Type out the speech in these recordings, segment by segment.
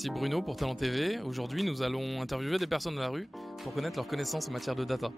ici Bruno pour Talent TV. Aujourd'hui, nous allons interviewer des personnes de la rue pour connaître leurs connaissances en matière de data.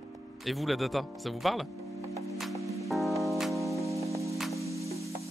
Et vous, la data, ça vous parle?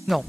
Non.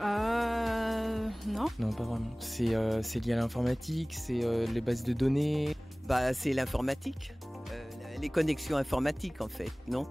Euh. Non. Non, pas vraiment. C'est euh, c'est lié à l'informatique, c'est euh, les bases de données. Bah, c'est l'informatique. Euh, les connexions informatiques, en fait, non?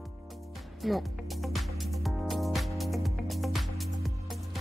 Non.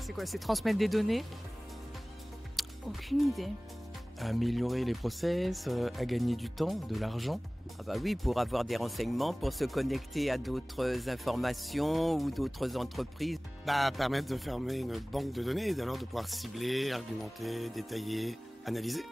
C'est quoi? C'est transmettre des données? Aucune idée. À améliorer les process, euh, à gagner du temps, de l'argent. Ah bah oui, pour avoir des renseignements, pour se connecter à d'autres informations ou d'autres entreprises. bah, permettre de fermer une banque de données et alors de pouvoir cibler, argumenter, détailler, analyser.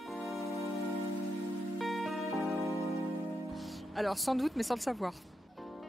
Alors sans doute, mais sans le savoir.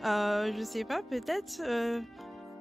Euh, je sais pas, peut-être. euh,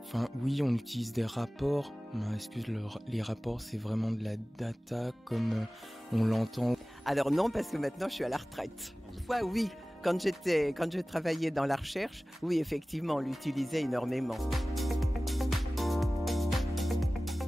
Enfin, oui, on utilise des rapports. Mais est-ce que le- les rapports, c'est vraiment de la data comme euh, on l'entend? Alors non, parce que maintenant, je suis à la retraite. Fois, oui. Quand j'étais, quand je travaillais dans la recherche, oui, effectivement, on l'utilisait énormément.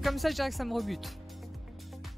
Comme ça, je dirais que ça me rebute.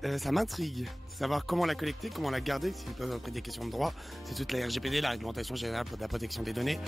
Euh, ça m'intrigue. Savoir comment la collecter, comment la garder, peuvent après des questions de droit. C'est toute la RGPD, la réglementation générale pour la protection des données.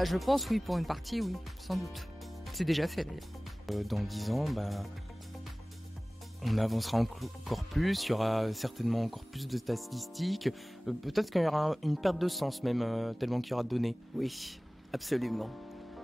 Ah, je pense oui, pour une partie, oui, sans doute. C'est déjà fait d'ailleurs. Euh, Dans 10 ans, bah, on avancera enco- encore plus, il y aura certainement encore plus de statistiques. Euh, Peut-être qu'il y aura une perte de sens même, euh, tellement qu'il y aura de données. Oui, absolument.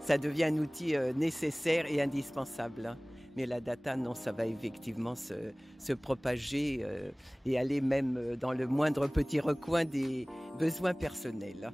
Ça devient un outil nécessaire et indispensable. hein. Mais la data, non, ça va effectivement se, se propager euh, et aller même dans le moindre petit recoin des besoins personnels.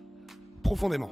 Profondément.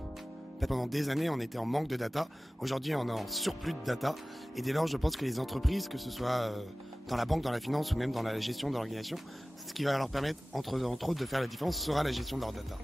Pendant des années, on était en manque de data. Aujourd'hui, on est en surplus de data. Et dès lors, je pense que les entreprises, que ce soit euh, dans la banque, dans la finance ou même dans la gestion de l'organisation, ce qui va leur permettre, entre, entre autres, de faire la différence sera la gestion de leur data.